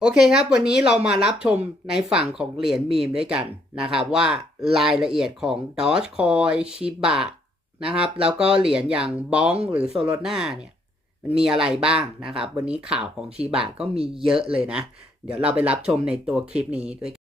โอเคครับ วันนี้เรามารับชมในฝั่งของเหรียญมีมด้วยกันนะครับ ว่ารายละเอียดของ Dogecoin Shiba นะครับ แล้วก็เหรียญอย่างบ้องหรือ Solana เนี่ย มันมีอะไรบ้างนะครับ วันนี้ข่าวของ Shiba ก็มีเยอะเลยนะ เดี๋ยวเราไปรับชมในตัวคลิปนี้ด้วย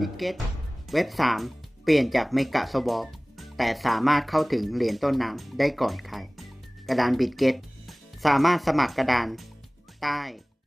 บิตเกตเว็บ 3 เปลี่ยนจากเมกะสวอป แต่สามารถเข้าถึงเหรียญต้นน้ำได้ก่อนใคร กระดานบิตเกตสามารถสมัครกระดานใต้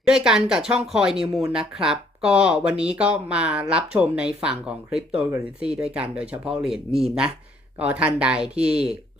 ด้วยกันกับช่องคอยนิวมูลนะครับ ก็วันนี้ก็มารับชมในฝั่งของคริปโตเคอเรนซีด้วยกันโดยเฉพาะเหรียญมีมนะ ก็ท่านใดที่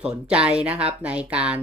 สนใจนะครับในการ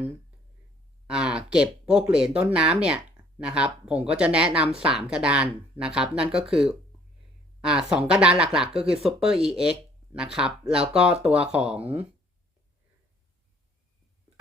เก็บพวกเหรียญต้นน้ำเนี่ยนะครับ ผมก็จะแนะนำสามกระดานนะครับ นั่นก็คืออสองกระดานหลักๆ ก็คือ Super EX นะครับ แล้วก็ตัวของ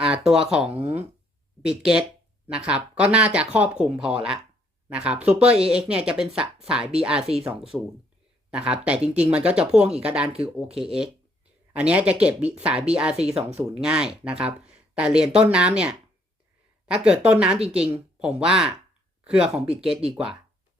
อ่าตัวของ Bitget นะครับ ก็น่าจะครอบคลุมพอละนะครับ Super EX เนี่ยจะเป็นสาสาย BRC 20นะครับ แต่จริง ๆ มันก็จะพ่วงอีกกระดานคือ OKX อันนี้จะเก็บสาย BRC 20ง่ายนะครับ แต่เหรียญต้นน้ำเนี่ย ถ้าเกิดต้นน้ำจริง ๆ ผมว่าเครือของ Bitget ดีกว่า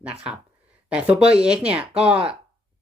นะครับ แต่ Super EX เนี่ยก็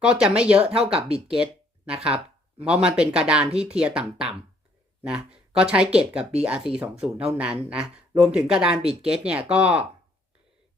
ก็จะไม่เยอะเท่ากับ Bitget นะครับเพราะมันเป็นกระดานที่เทียร์ต่ำๆนะก็ใช้เก็บกับ BRC 20เท่านั้นนะรวมถึงกระดาน Bitget เนี่ยก็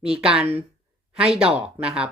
มีการให้ดอกนะครับ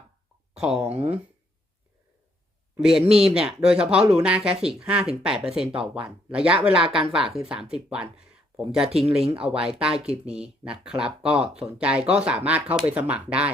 ของเหรียญมีมเนี่ย โดยเฉพาะ Luna Classic 5-8%ต่อวัน ระยะเวลาการฝากคือ 30 วัน ผมจะทิ้งลิงก์เอาไว้ใต้คลิปนี้นะครับ ก็สนใจก็สามารถเข้าไปสมัครได้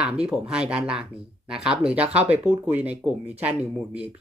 ตามที่ผมให้ด้านล่างนี้นะครับ หรือจะเข้าไปพูดคุยในกลุ่มมิชชั่นนิวมูล VIP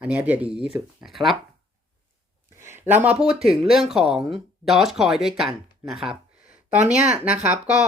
อันนี้จะดีที่สุดนะครับ เรามาพูดถึงเรื่องของ Dogecoin ด้วยกันนะครับ ตอนนี้นะครับก็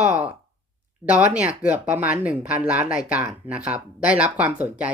ดอ g เนี่ยเกือบประมาณ 1,000 ล้านรายการนะครับ ได้รับความสนใจ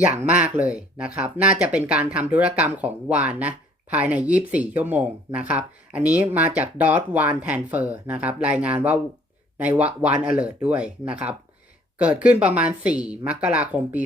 อย่างมากเลยนะครับ น่าจะเป็นการทำธุรกรรมของวานนะภายใน 24 ชั่วโมงนะครับ อันนี้มาจาก d o t One Transfer นะครับ รายงานว่าในวัน alert ด้วยนะครับ เกิดขึ้นประมาณ 4 มกราคมปี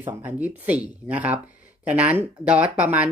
2024 นะครับ ฉะนั้นดอ g ประมาณ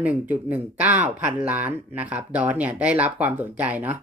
1.19 พันล้านนะครับดอ g เนี่ยได้รับความสนใจเนาะ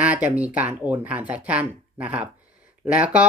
น่าจะมีการโอน transaction นะครับ แล้วก็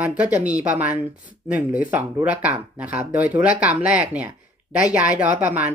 มันก็จะมีประมาณ 1 หรือ 2 ธุรกรรมนะครับ โดยธุรกรรมแรกเนี่ยได้ย้ายดอ g ประมาณ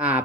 อ่า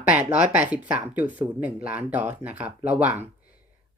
883.01 ล้านดอสนะครับ ระหว่าง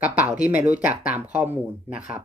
กระเป๋าที่ไม่รู้จักตามข้อมูลนะครับ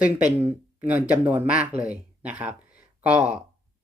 ซึ่งเป็นเงินจำนวนมากเลยนะครับ ก็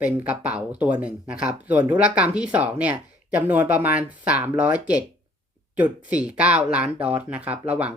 เป็นกระเป๋าตัวหนึ่งนะครับ ส่วนธุรกรรมที่สองเนี่ยจำนวนประมาณ307.49ล้านดอสนะครับ ระหว่าง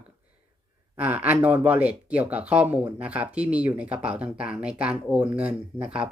อ่า unknown wallet เกี่ยวกับข้อมูลนะครับ ที่มีอยู่ในกระเป๋าต่างๆ ในการโอนเงินนะครับ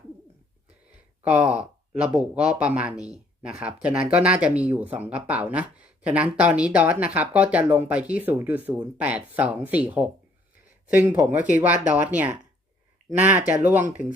ก็ระบุก็ประมาณนี้นะครับ ฉะนั้นก็น่าจะมีอยู่ 2 กระเป๋านะ ฉะนั้นตอนนี้ดอทนะครับ ก็จะลงไปที่ 0.08246 ซึ่งผมก็คิดว่าดอทเนี่ย น่าจะล่วงถึง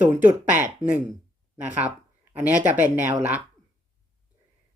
0.81 นะครับ อันนี้จะเป็นแนวรับ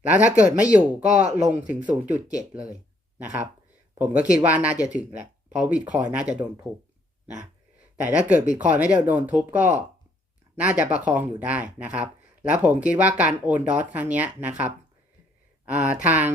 แล้วถ้าเกิดไม่อยู่ก็ลงถึง 0.7 เลยนะครับ ผมก็คิดว่าน่าจะถึงแหละ เพราะบิตคอยน่าจะโดนทุบนะ แต่ถ้าเกิดบิตคอยไม่ได้โดนทุบก็น่าจะประคองอยู่ได้นะครับ แล้วผมคิดว่าการโอนดอทครั้งนี้นะครับ ทาง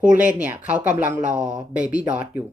ผู้เล่นเนี่ยเขากำลังรอ Baby Dot อยู่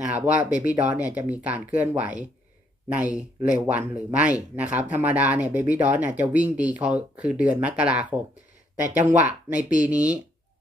นะครับว่า Baby Dot เนี่ยจะมีการเคลื่อนไหว ในเร็ววันหรือไม่นะครับ ธรรมดาเนี่ย Baby Dot เนี่ยจะวิ่งดีเขาคือเดือนมกราคม แต่จังหวะในปีนี้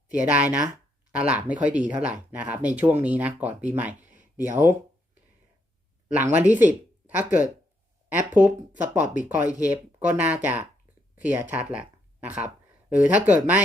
เสียดายนะ ตลาดไม่ค่อยดีเท่าไหร่นะครับ ในช่วงนี้นะก่อนปีใหม่ เดี๋ยว หลังวันที่ 10 ถ้าเกิดแอปพุบสปอร์ตบิตคอยเทปก็น่าจะเคลียร์ชัดแหละนะครับ หรือถ้าเกิดไม่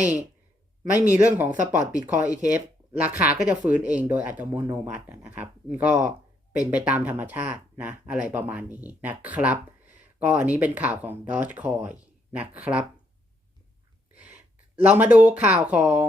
ไม่มีเรื่องของสปอร์ตบิตคอยเทปราคาก็จะฟื้นเองโดยอัตโนมัตินะครับ ก็ เป็นไปตามธรรมชาตินะ อะไรประมาณนี้นะครับ ก็อันนี้เป็นข่าวของ Dogecoin นะครับ เรามาดูข่าวของ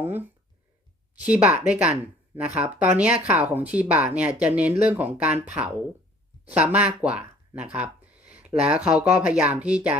ชีบะด้วยกันนะครับ ตอนนี้ข่าวของชีบะเนี่ยจะเน้นเรื่องของการเผาซะมากกว่านะครับ แล้วเขาก็พยายามที่จะ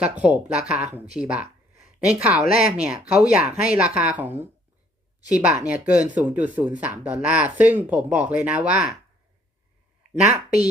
สโคบราคาของชีบะ ในข่าวแรกเนี่ยเขาอยากให้ราคาของชีบะเนี่ยเกิน 0.03 ดอลลาร์ ซึ่งผมบอกเลยนะว่า ณปี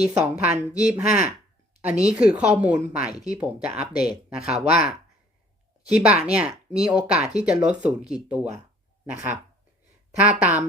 2025 อันนี้คือข้อมูลใหม่ที่ผมจะอัปเดตนะครับว่าชิบะเนี่ยมีโอกาสที่จะลดศูนย์กี่ตัวนะครับ ถ้าตาม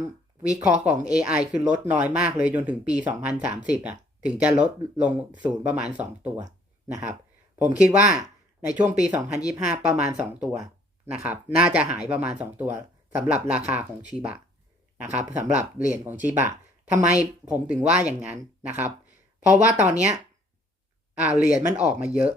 วิเคราะห์ของ AI คือลดน้อยมากเลยจนถึงปี 2030อะถึงจะลดลงศูนย์ประมาณ 2 ตัวนะครับ ผมคิดว่าในช่วงปี 2025 ประมาณ 2 ตัวนะครับ น่าจะหายประมาณ 2 ตัวสำหรับราคาของชิบะนะครับสำหรับเหรียญของชิบะ ทำไมผมถึงว่าอย่างนั้นนะครับ เพราะว่าตอนนี้เหรียญมันออกมาเยอะ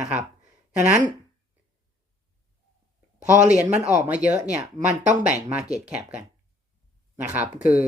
นะครับฉะนั้น พอเหรียญมันออกมาเยอะเนี่ย มันต้องแบ่ง Market Cap กันนะครับ คือ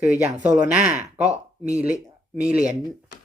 คืออย่างโซโลนาก็มีมีเหรียญ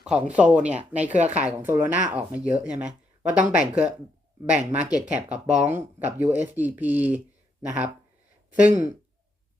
ของโซเนี่ยในเครือข่ายของโซโลนาออกมาเยอะใช่ไหมก็ต้องแบ่งเครือแบ่ง Market Cap กับบองกับ USDP นะครับ ซึ่ง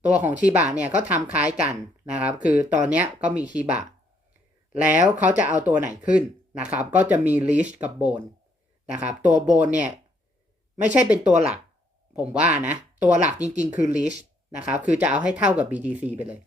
ตัวของชีบะเนี่ยก็ทำคล้ายกันนะครับ คือตอนนี้ก็มีชีบะ แล้วเขาจะเอาตัวไหนขึ้นนะครับ ก็จะมีลิชกับโบนนะครับ ตัวโบนเนี่ยไม่ใช่เป็นตัวหลัก ผมว่านะ ตัวหลักจริง ๆ คือลิชนะครับ คือจะเอาให้เท่ากับ BTC ไปเลย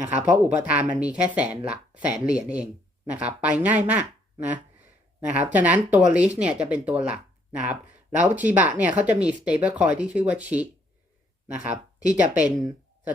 นะครับ เพราะอุปทานมันมีแค่แสนละแสนเหรียญเองนะครับ ไปง่ายมากนะนะครับ ฉะนั้นตัวลิชเนี่ยจะเป็นตัวหลักนะครับ แล้วชีบะเนี่ยเขาจะมี stable coin ที่ชื่อว่าชินะครับ ที่จะเป็น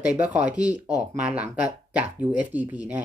stable coin ที่ออกมาหลังจาก USDP แน่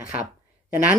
นะครับฉะนั้น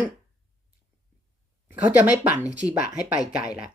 เขาจะไม่ปั่นชีบะให้ไปไกลล้ว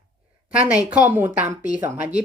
ถ้าในข้อมูลตามปี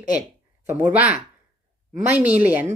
2021 สมมุติว่าไม่มีเหรียญ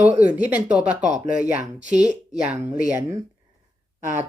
ตัวอื่นที่เป็นตัวประกอบเลยอย่างชิอย่างเหรียญ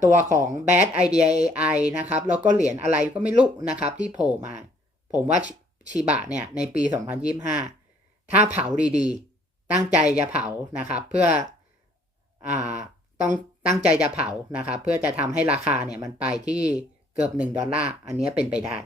ตัวของ Bad Idea AI นะครับ แล้วก็เหรียญอะไรก็ไม่รู้นะครับ ที่โผล่มา ผมว่าชิบะเนี่ยในปี 2025 ถ้าเผาดีๆ ตั้งใจจะเผานะครับ เพื่อ ต้องตั้งใจจะเผานะครับ เพื่อจะทำให้ราคาเนี่ยมันไปที่เกือบหนึ่งดอลลาร์ อันนี้เป็นไปได้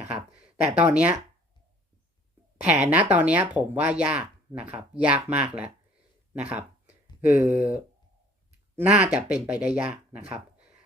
นะครับ แต่ตอนนี้แผนนะตอนนี้ผมว่ายากนะครับ ยากมากแล้วนะครับ คือน่าจะเป็นไปได้ยากนะครับ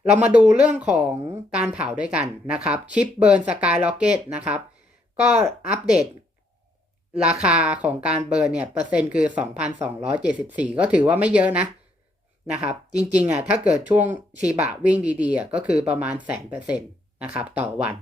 เรามาดูเรื่องของการเผาด้วยกันนะครับชิปเบิร์นสกายล็อกเก็ตนะครับ ก็อัปเดตราคาของการเบิร์นเนี่ย เปอร์เซ็นต์คือ 2,274 ก็ถือว่าไม่เยอะนะ นะครับ จริงๆอะถ้าเกิดช่วงชีบะวิ่งดีๆอะก็คือประมาณแสนเปอร์เซ็นต์นะครับต่อวัน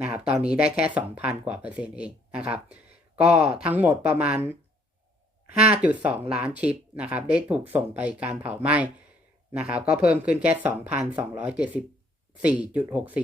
นะครับตอนนี้ได้แค่ 2,000 กว่าเปอร์เซ็นต์เองนะครับ ก็ทั้งหมดประมาณ 5.2 ล้านชิปนะครับ ได้ถูกส่งไปการเผาไหม้นะครับ ก็เพิ่มขึ้นแค่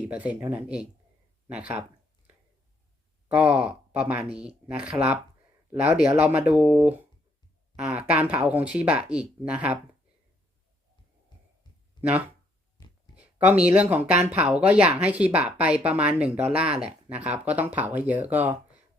2,274.64%เท่านั้นเองนะครับ ก็ประมาณนี้นะครับ แล้วเดี๋ยวเรามาดูการเผาของชิบะอีกนะครับ เนาะก็มีเรื่องของการเผาก็อยากให้ชิบะไปประมาณหนึ่งดอลลาร์แหละนะครับ ก็ต้องเผาให้เยอะก็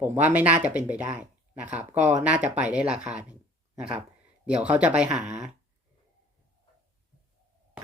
ผมว่าไม่น่าจะเป็นไปได้นะครับ ก็น่าจะไปได้ราคาหนึ่งนะครับ เดี๋ยวเขาจะไปหา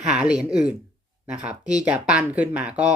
หาเหรียญอื่นนะครับ ที่จะปั้นขึ้นมาก็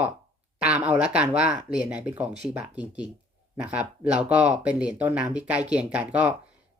ตามเอาละกันว่าเหรียญไหนเป็นของชิบะจริง ๆนะครับเราก็เป็นเหรียญต้นน้ำที่ใกล้เคียงกันก็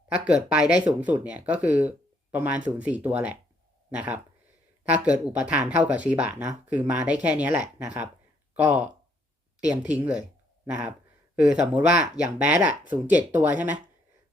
ถ้าเกิดไปได้สูงสุดเนี่ยก็คือประมาณศูนย์สี่ตัวแหละนะครับ ถ้าเกิดอุปทานเท่ากับชีบะนะคือมาได้แค่นี้แหละนะครับ ก็เตรียมทิ้งเลยนะครับ คือสมมุติว่าอย่างแบดอะศูนย์เจ็ดตัวใช่ไหม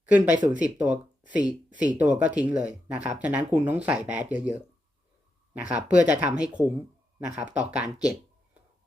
ขึ้นไปศูนย์สิบตัวสี่สี่ตัวก็ทิ้งเลยนะครับ ฉะนั้นคุณต้องใส่แบดเยอะๆนะครับเพื่อจะทำให้คุ้มนะครับ ต่อการเก็บ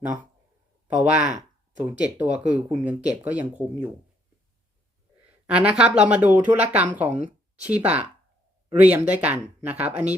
เนาะเพราะว่าศูนย์เจ็ดตัวคือคุณยังเก็บก็ยังคุ้มอยู่อ่านะครับ เรามาดูธุรกรรมของชิบะเรียมด้วยกันนะครับ อันนี้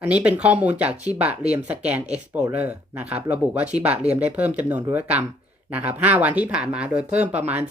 อันนี้เป็นข้อมูลจากชิบะเรียมสแกน Explorer นะครับ ระบุว่าชิบะเรียมได้เพิ่มจำนวนธุรกรรมนะครับ5วันที่ผ่านมาโดยเพิ่มประมาณ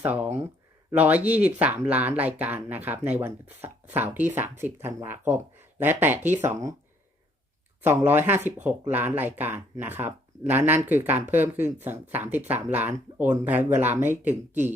223 ล้านรายการนะครับ ในวันเสาร์ที่ 30 ธันวาคม และแตะที่ 2 256 ล้านรายการนะครับและนั่นคือการเพิ่มขึ้น 33 ล้านโอนเวลาไม่ถึงกี่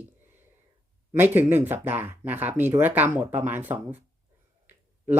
ไม่ถึง 1 สัปดาห์นะครับ มีธุรกรรมหมดประมาณ 2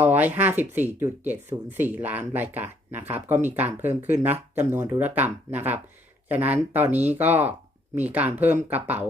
ร้อยห้าสิบสี่จุดเจ็ดศูนย์สี่ล้านรายการนะครับ ก็มีการเพิ่มขึ้นนะจำนวนธุรกรรมนะครับ ฉะนั้นตอนนี้ก็มีการเพิ่มกระเป๋า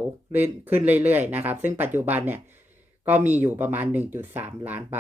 ขึ้นเรื่อยๆนะครับ ซึ่งปัจจุบันเนี่ยก็มีอยู่ประมาณ 1.3 ล้านใบ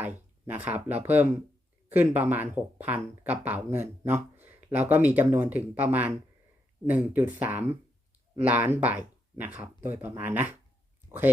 นะครับ เราเพิ่มขึ้นประมาณ 6,000 กระเป๋าเงินเนาะแล้วก็มีจำนวนถึงประมาณ 1.3 ล้านใบนะครับ โดยประมาณนะ โอเค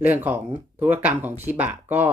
เรื่องของธุรกรรมของชิบะก็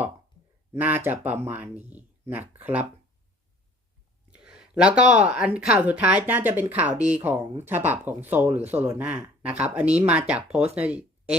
น่าจะประมาณนี้นะครับ แล้วก็อันข่าวสุดท้ายน่าจะเป็นข่าวดีของฉบับของโซหรือโซโลนานะครับ อันนี้มาจากโพสต์ใน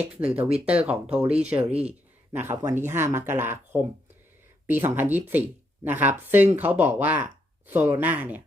X หรือทวิตเตอร์ของโทลี่เชอรี่นะครับ วันที่ 5 มกราคม ปี 2024 นะครับ ซึ่งเขาบอกว่าโซโลนาเนี่ย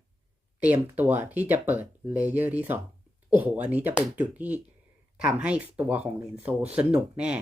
เตรียมตัวที่จะเปิดเลเยอร์ที่สองโอ้โห อันนี้จะเป็นจุดที่ทำให้ตัวของเหรียญโซสนุกแน่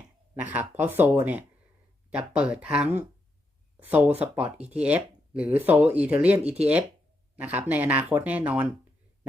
นะครับ เพราะโซเนี่ย จะเปิดทั้ง โซสปอร์ต ETF หรือโซอีเทเรียม ETF นะครับ ในอนาคตแน่นอน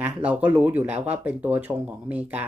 นะเราก็รู้อยู่แล้วว่าเป็นตัวชงของอเมริกา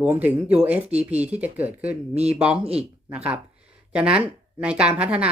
รวมถึง USDP ที่จะเกิดขึ้นมีบ้องอีกนะครับจากนั้นในการพัฒนา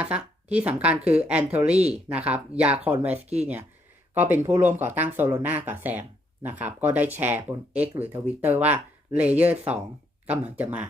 ที่สำคัญคือแอนโทลีนะครับยาคอนเวสกี้เนี่ย ก็เป็นผู้ร่วมก่อตั้งโซโลนากับแซมนะครับ ก็ได้แชร์บน X หรือ Twitter ว่าเลเยอร์2กำลังจะมา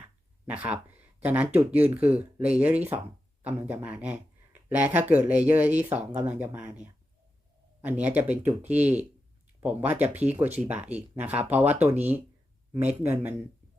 นะครับ จากนั้นจุดยืนคือเลเยอร์ที่ 2กำลังจะมาแน่ และถ้าเกิดเลเยอร์ที่2กำลังจะมาเนี่ย อันนี้จะเป็นจุดที่ผมว่าจะพีกกว่าชิบะอีกนะครับ เพราะว่าตัวนี้เม็ดเงินมัน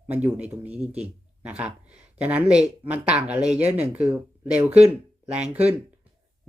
มันอยู่ในตรงนี้จริง ๆนะครับจากนั้นเลมันต่างกับเลเยอร์หนึ่งคือเร็วขึ้นแรงขึ้น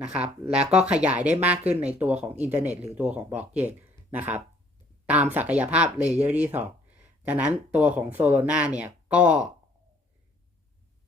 นะครับ แล้วก็ขยายได้มากขึ้นในตัวของอินเทอร์เน็ต หรือตัวของบล็อกเชนนะครับ ตามศักยภาพเลเยอร์ที่สองจากนั้นตัวของโซโลนาเนี่ยก็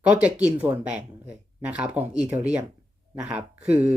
ก็จะกินส่วนแบ่งเลยนะครับ ของอีเทเรียม นะครับ คือ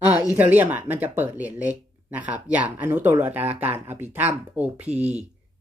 เอ่ออีเทเรียมอะมันจะเปิดเหรียญเล็กนะครับ อย่างอนุโตรตาการอภิธรรม OP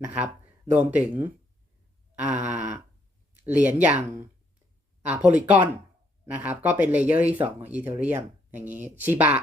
นะครับ รวมถึงเหรียญอย่างอ่าโพลีกอนนะครับ ก็เป็นเลเยอร์ที่สองของอีเทเรียมอย่างนี้ชิบะ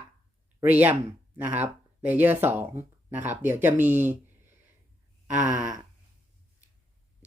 เรียมนะครับเลเยอร์สองนะครับ เดี๋ยวจะมี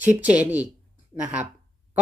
ชิปเชนอีกนะครับ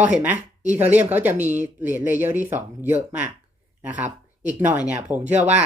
ก็เห็นไหมอีเทเรียมเขาจะมีเหรียญเลเยอร์ที่สองเยอะมากนะครับ อีกหน่อยเนี่ยผมเชื่อว่า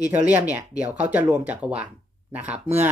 อีเทเรียมเนี่ยเดี๋ยวเขาจะรวมจักรวาลนะครับ เมื่อ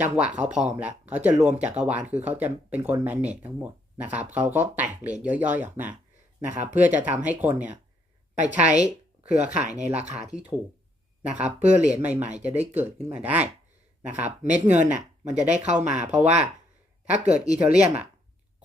จังหวะเขาพร้อมแล้ว เขาจะรวมจักรวาลคือเขาจะเป็นคนแมนเนจทั้งหมดนะครับเขาก็แตกเหรียญย่อยๆออกมานะครับ เพื่อจะทำให้คนเนี่ยไปใช้เครือข่ายในราคาที่ถูกนะครับ เพื่อเหรียญใหม่ๆ จะได้เกิดขึ้นมาได้นะครับ เม็ดเงินอะ มันจะได้เข้ามา เพราะว่าถ้าเกิดอีเทเรียมอะ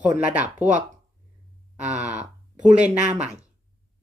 คนระดับพวก ผู้เล่นหน้าใหม่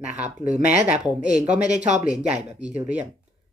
นะครับ หรือแม้แต่ผมเองก็ไม่ได้ชอบเหรียญใหญ่แบบอีเทเรียม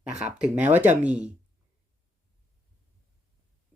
นะครับ ถึงแม้ว่าจะมี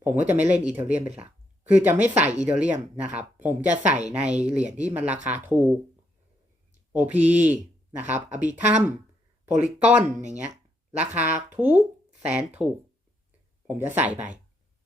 ผมก็จะไม่เล่นอีเทเรียมเป็นหลักคือจะไม่ใส่อีเทเรียมนะครับ ผมจะใส่ในเหรียญที่มันราคาถูก OP นะครับอบิทัมโพลิกอนอย่างเงี้ย ราคาทุกแสนถูก ผมจะใส่ไป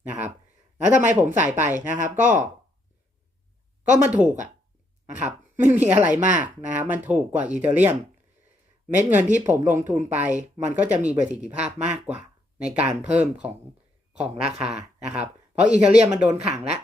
นะครับ แล้วทำไมผมใส่ไปนะครับ ก็ ก็มันถูกอะนะครับ ไม่มีอะไรมากนะครับมันถูกกว่าอีเทเรียม เม็ดเงินที่ผมลงทุนไป มันก็จะมีประสิทธิภาพมากกว่า ในการเพิ่มของของราคานะครับ เพราะอีเทเรียมมันโดนขังแล้ว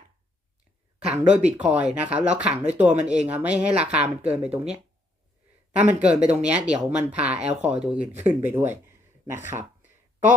ขังโดยบิตคอยนะครับ แล้วขังโดยตัวมันเองอะไม่ให้ราคามันเกินไปตรงเนี้ยถ้ามันเกินไปตรงเนี้ยเดี๋ยวมันพาแอลคอยตัวอื่นขึ้นไปด้วยนะครับ ก็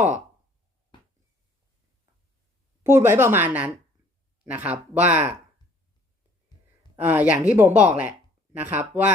พูดไว้ประมาณนั้นนะครับ ว่าออย่างที่ผมบอกแหละ นะครับว่า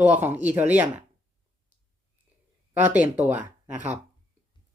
ตัวของอีเทเรียมอะก็เตรียมตัวนะครับ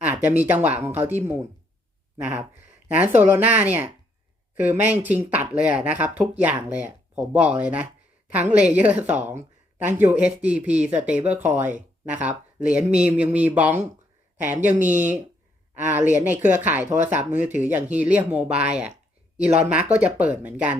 อาจจะมีจังหวะของเขาที่มูลนะครับนั้นโซโลนาเนี่ย คือแม่งชิงตัดเลยนะครับ ทุกอย่างเลย ผมบอกเลยนะ ทั้งเลเยอร์สองทั้ง USDP stable coin นะครับ เหรียญมีมยังมีบ้อง แถมยังมีอ่าเหรียญในเครือข่ายโทรศัพท์มือถืออย่างฮีเลียมโมบายอะอีลอนมาร์กก็จะเปิดเหมือนกัน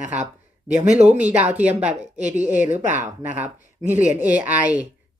นะครับ เดี๋ยวไม่รู้มีดาวเทียมแบบ ADA หรือเปล่านะครับ มีเหรียญ AI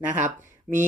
นะครับ มี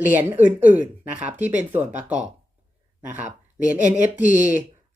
เหรียญอื่นๆนะครับที่เป็นส่วนประกอบนะครับ เหรียญ NFT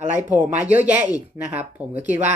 อะไรโผล่มาเยอะแยะอีกนะครับ ผมก็คิดว่า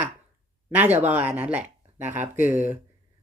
น่าจะประมาณนั้นแหละนะครับ คือ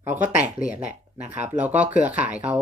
เขาก็แตกเหรียญแหละนะครับ แล้วก็เครือข่ายเขา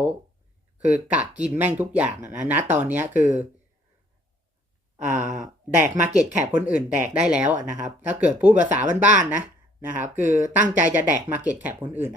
คือกะกินแม่งทุกอย่างนะนะตอนนี้คือ แดกมาเก็ตแคปคนอื่นแดกได้แล้วนะครับ ถ้าเกิดพูดภาษาบ้านๆนะนะครับ คือตั้งใจจะแดกมาเก็ตแคปคนอื่น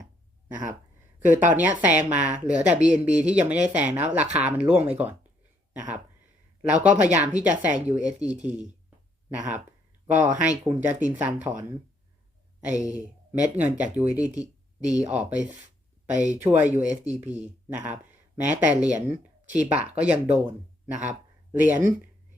นะครับ คือตอนนี้แซงมาเหลือแต่ BNB ที่ยังไม่ได้แซงนะราคามันล่วงไปก่อนนะครับเราก็พยายามที่จะแซง USDT นะครับ ก็ให้คุณจัตินซันถอนไอเม็ดเงินจาก USDT ออกไปไปช่วย USDP นะครับ แม้แต่เหรียญชีบะก็ยังโดนนะครับ เหรียญ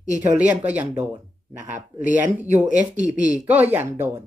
อีเทเรียมก็ยังโดนนะครับ เหรียญ USDP ก็ยังโดน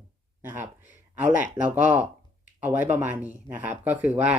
นะครับ เอาแหละเราก็เอาไว้ประมาณนี้นะครับ ก็คือว่า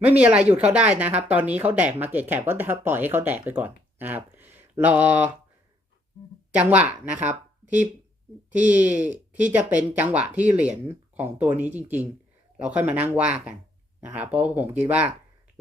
ไม่มีอะไรหยุดเขาได้นะครับ ตอนนี้เขาแดกมาเก็ตแคปก็ปล่อยให้เขาแดกไปก่อนนะครับ รอจังหวะนะครับที่ที่ที่จะเป็นจังหวะที่เหรียญของตัวนี้จริง ๆ เราค่อยมานั่งว่ากันนะครับ เพราะผมคิดว่า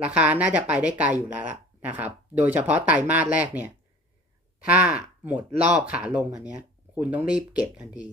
ราคาน่าจะไปได้ไกลอยู่แล้วนะครับ โดยเฉพาะไตรมาสแรกเนี่ย ถ้าหมดรอบขาลงอันเนี้ย คุณต้องรีบเก็บทันที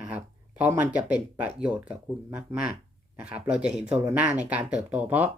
นะครับ เพราะมันจะเป็นประโยชน์กับคุณมาก ๆนะครับ เราจะเห็นโซโลนาในการเติบโต เพราะ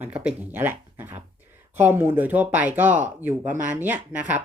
มันก็เป็นอย่างนี้แหละนะครับ ข้อมูลโดยทั่วไปก็อยู่ประมาณเนี้ยนะครับ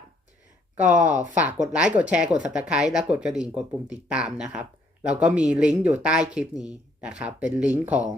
ก็ฝากกดไลค์ กดแชร์ กด subscribe และกดกระดิ่ง กดปุ่มติดตามนะครับ เราก็มีลิงก์อยู่ใต้คลิปนี้นะครับ เป็นลิงก์ของ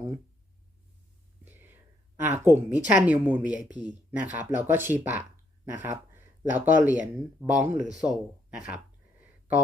อกลุ่ม Mission New Moon VIP นะครับแล้วก็ชีบะนะครับ แล้วก็เหรียญบ้องหรือโซนะครับ ก็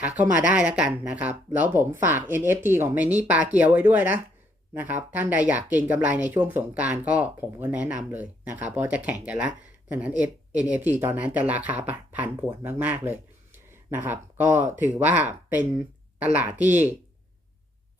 ทักเข้ามาได้แล้วกันนะครับ แล้วผมฝาก NFT ของ m a n y ปาเกียวไว้ด้วยนะนะครับ ท่านใดอยากเก็งกำไรในช่วงสงการก็ผมก็แนะนำเลยนะครับ เพราะจะแข่งกันละฉะนั้น NFT ตอนนั้นจะราคาผันผวนมาก ๆ เลยนะครับ ก็ถือว่าเป็นตลาดที่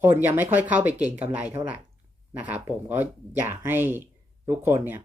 คนยังไม่ค่อยเข้าไปเก่งกำไรเท่าไหร่นะครับ ผมก็อยากให้ทุกคนเนี่ย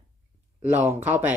ลองเข้าไป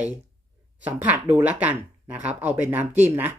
สัมผัสดูละกันนะครับ เอาเป็นน้ำจิ้มนะ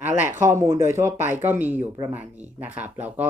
เอาแหละข้อมูลโดยทั่วไปก็มีอยู่ประมาณนี้นะครับ เราก็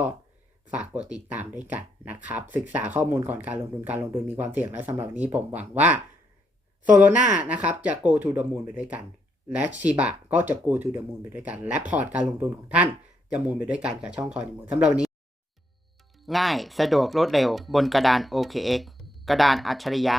ฝากกดติดตามด้วยกันนะครับ ศึกษาข้อมูลก่อนการลงทุนการลงทุนมีความเสี่ยงและสำหรับวันนี้ผมหวังว่าโซโลนานะครับ จะ go to the moon ไปด้วยกัน และชิบะก็จะ go to the moon ไปด้วยกัน และพอร์ตการลงทุนของท่านจะมูนไปด้วยกันกับช่องคอยในมูลสำหรับวันนี้ ง่ายสะดวกรวดเร็วบนกระดาน OKX กระดานอัจฉริยะ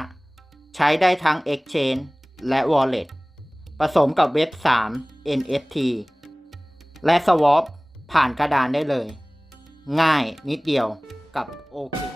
ใช้ได้ทั้ง Exchange และ Wallet ผสมกับเว็บ 3 NFT และ Swap ผ่านกระดานได้เลย ง่ายนิดเดียวกับ OKX